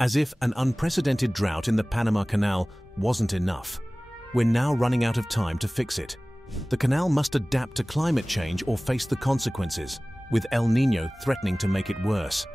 As if an unprecedented drought in the Panama Canal wasn't enough, we're now running out of time to fix it. The canal must adapt to climate change or face the consequences, with El Nino threatening to make it worse.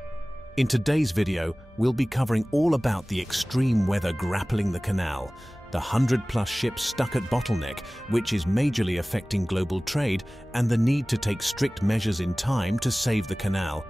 In today's video, we'll be covering all about the extreme weather grappling the canal, the 100 plus ships stuck at bottleneck, which is majorly affecting global trade, and the need to take strict measures in time to save the canal.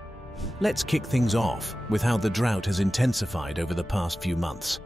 Let's kick things off with how the drought has intensified over the past few months.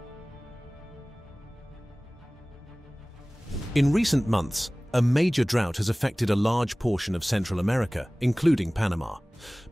In recent months, a major drought has affected a large portion of Central America, including Panama.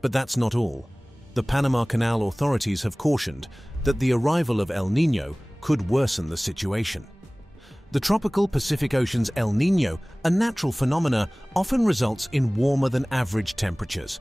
But that's not all. The Panama Canal authorities have cautioned that the arrival of El Nino could worsen the situation. The tropical Pacific Ocean's El Nino, a natural phenomena, often results in warmer than average temperatures.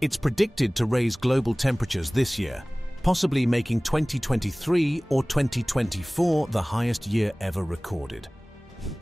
It's predicted to raise global temperatures this year, possibly making 2023 or 2024 the highest year ever recorded.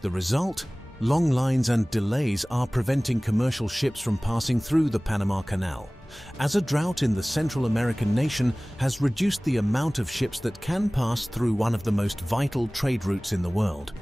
The result? Long lines and delays are preventing commercial ships from passing through the Panama Canal, as a drought in the Central American nation has reduced the amount of ships that can pass through one of the most vital trade routes in the world.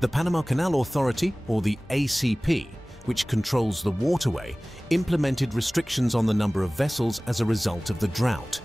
The Panama Canal Authority, or the ACP, which controls the waterway, implemented restrictions on the number of vessels as a result of the drought.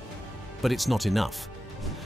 But it's not enough.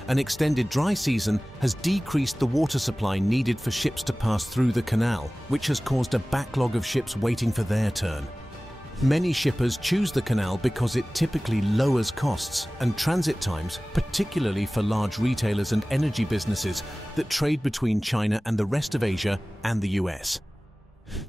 An extended dry season has decreased the water supply needed for ships to pass through the canal, which has caused a backlog of ships waiting for their turn. Many shippers choose the canal because it typically lowers costs and transit times, particularly for large retailers and energy businesses that trade between China and the rest of Asia and the US.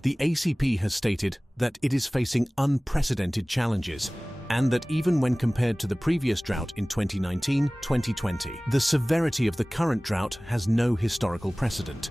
The ACP has stated that it is facing unprecedented challenges and that even when compared to the previous drought in 2019-2020, the severity of the current drought has no historical precedent.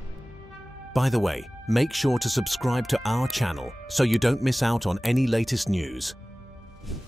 By the way, make sure to subscribe to our channel so you don't miss out on any latest news.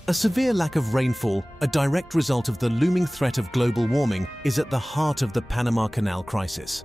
A severe lack of rainfall, a direct result of the looming threat of global warming, is at the heart of the Panama Canal crisis.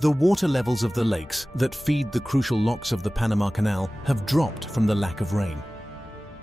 The water levels of the lakes that feed the crucial locks of the Panama Canal have dropped from the lack of rain.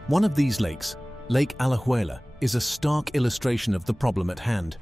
One of these lakes, Lake Alajuela, is a stark illustration of the problem at hand.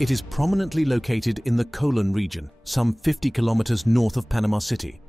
It is prominently located in the Colon region, some 50 kilometers north of Panama City.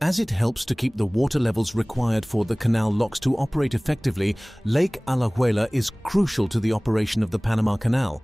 As it helps to keep the water levels required for the canal locks to operate effectively, Lake Alajuela is crucial to the operation of the Panama Canal.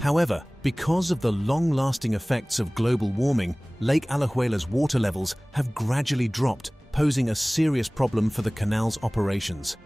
However, because of the long-lasting effects of global warming, Lake Alajuela's water levels have gradually dropped, posing a serious problem for the canal's operations.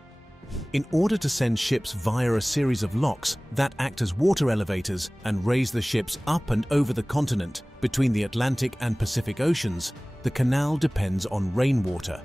In order to send ships via a series of locks that act as water elevators and raise the ships up and over the continent between the Atlantic and Pacific Oceans, the canal depends on rainwater.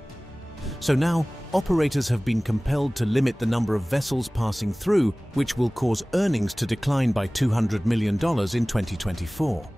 So now, operators have been compelled to limit the number of vessels passing through, which will cause earnings to decline by $200 million in 2024.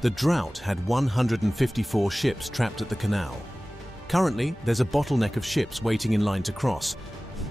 The drought had 154 ships trapped at the canal, Currently, there's a bottleneck of ships waiting in line to cross,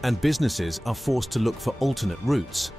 and businesses are forced to look for alternate routes.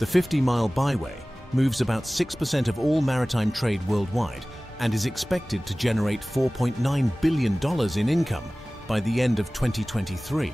The 50-mile byway moves about 6% of all maritime trade worldwide and is expected to generate $4.9 billion in income by the end of 2023.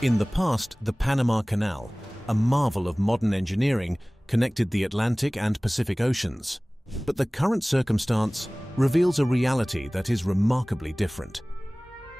In the past, the Panama Canal, a marvel of modern engineering, connected the Atlantic and Pacific Oceans. But the current circumstance reveals a reality that is remarkably different.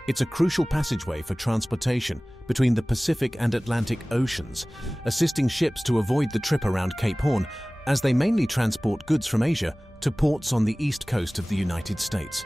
It's a crucial passageway for transportation between the Pacific and Atlantic Oceans, assisting ships to avoid the trip around Cape Horn as they mainly transport goods from Asia to ports on the east coast of the United States.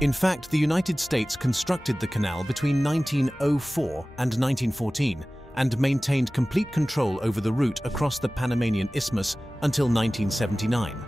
In fact, the United States constructed the canal between 1904 and 1914 and maintained complete control over the route across the Panamanian Isthmus until 1979.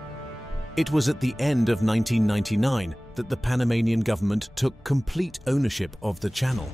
It was at the end of 1999 that the Panamanian government took complete ownership of the channel.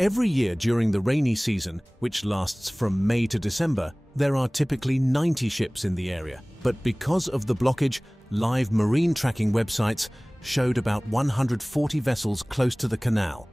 Every year during the rainy season, which lasts from May to December, there are typically 90 ships in the area. But because of the blockage, live marine tracking websites showed about 140 vessels close to the canal.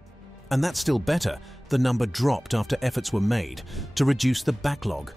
And that's still better, the number dropped after efforts were made to reduce the backlog.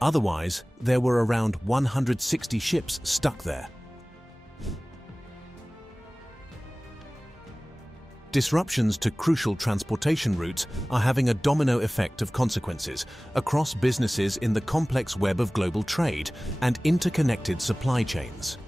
Otherwise, there were around 160 ships stuck there. Disruptions to crucial transportation routes are having a domino effect of consequences across businesses in the complex web of global trade and interconnected supply chains.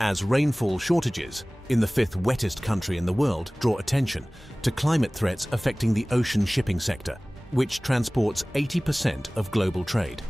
As rainfall shortages, in the fifth wettest country in the world, draw attention to climate threats affecting the ocean shipping sector, which transports 80% of global trade.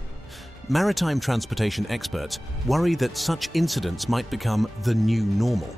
Maritime transportation experts worry that such incidents might become the new normal.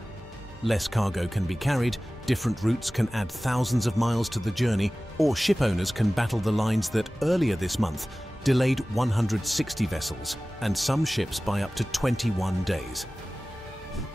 Less cargo can be carried, different routes can add thousands of miles to the journey, or ship owners can battle the lines that earlier this month delayed 160 vessels and some ships by up to 21 days.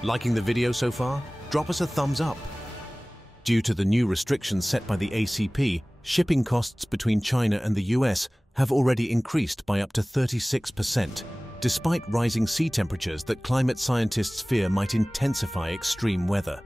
Liking the video so far? Drop us a thumbs up. Due to the new restrictions set by the ACP, shipping costs between China and the US have already increased by up to 36% despite rising sea temperatures that climate scientists fear might intensify extreme weather.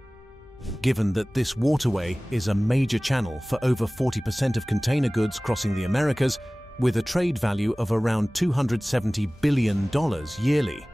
Given that this waterway is a major channel for over 40% of container goods crossing the Americas, with a trade value of around $270 billion yearly.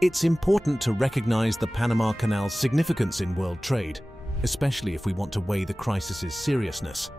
It's important to recognize the Panama Canal's significance in world trade, especially if we want to weigh the crisis's seriousness.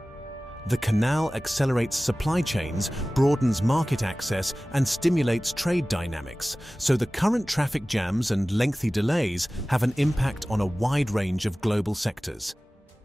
The canal accelerates supply chains, broadens market access and stimulates trade dynamics, so the current traffic jams and lengthy delays have an impact on a wide range of global sectors.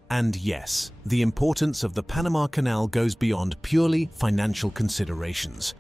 And yes, the importance of the Panama Canal goes beyond purely financial considerations.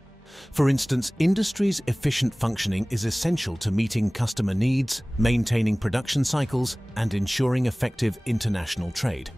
For instance, industry's efficient functioning is essential to meeting customer needs, maintaining production cycles, and ensuring effective international trade.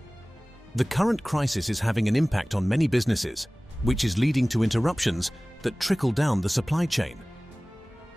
The current crisis is having an impact on many businesses, which is leading to interruptions that trickle down the supply chain.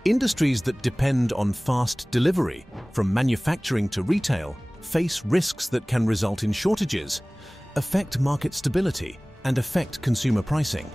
Industries that depend on fast delivery, from manufacturing to retail, face risks that can result in shortages, affect market stability, and affect consumer pricing.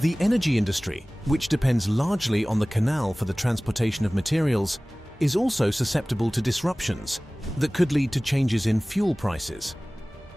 The energy industry, which depends largely on the canal for the transportation of materials, is also susceptible to disruptions that could lead to changes in fuel prices.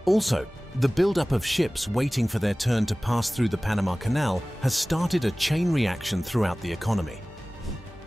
Also, the buildup of ships waiting for their turn to pass through the Panama Canal has started a chain reaction throughout the economy.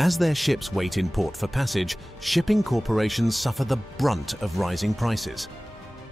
As their ships wait in port for passage, shipping corporations suffer the brunt of rising prices.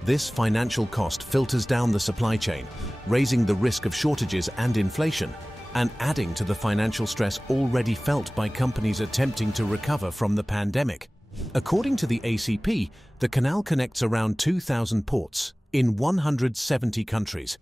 This financial cost filters down the supply chain, raising the risk of shortages and inflation, and adding to the financial stress already felt by companies attempting to recover from the pandemic. According to the ACP, the canal connects around 2,000 ports in 170 countries.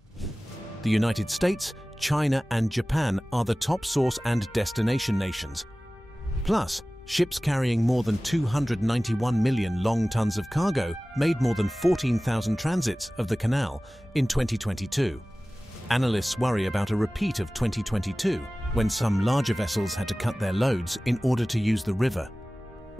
The United States, China and Japan are the top source and destination nations. Plus, ships carrying more than 291 million long tons of cargo made more than 14,000 transits of the canal in 2022. Analysts worry about a repeat of 2022, when some larger vessels had to cut their loads in order to use the river.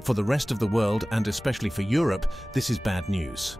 For the rest of the world, and especially for Europe, this is bad news.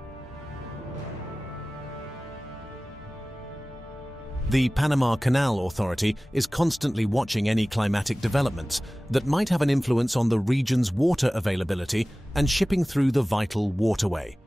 The Panama Canal Authority is constantly watching any climatic developments that might have an influence on the region's water availability and shipping through the vital waterway.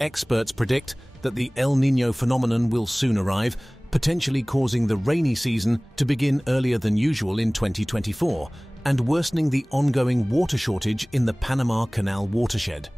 Experts predict that the El Nino phenomenon will soon arrive, potentially causing the rainy season to begin earlier than usual in 2024 and worsening the ongoing water shortage in the Panama Canal watershed.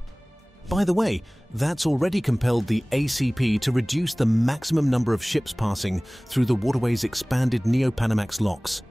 By the way, that's already compelled the ACP to reduce the maximum number of ships passing through the waterway's expanded Neo-Panamax locks.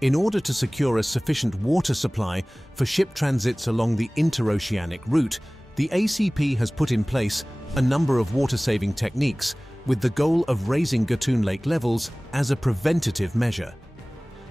In order to secure a sufficient water supply for ship transits along the interoceanic route, the ACP has put in place a number of water-saving techniques with the goal of raising Gatun Lake levels as a preventative measure.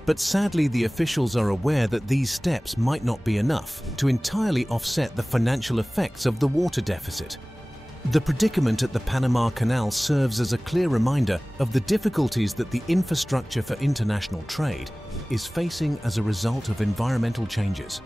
But sadly, the officials are aware that these steps might not be enough to entirely offset the financial effects of the water deficit. The predicament at the Panama Canal serves as a clear reminder of the difficulties that the infrastructure for international trade is facing as a result of environmental changes.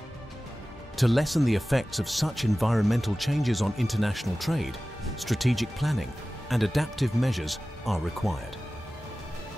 To lessen the effects of such environmental changes on international trade, strategic planning and adaptive measures are required.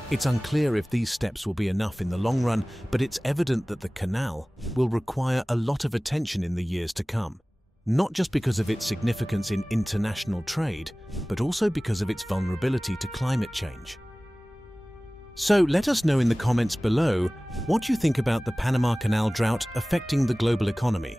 It's unclear if these steps will be enough in the long run, but it's evident that the canal will require a lot of attention in the years to come. Not just because of its significance in international trade, but also because of its vulnerability to climate change. So let us know in the comments below what you think about the Panama Canal drought affecting the global economy.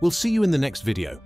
We'll see you in the next video.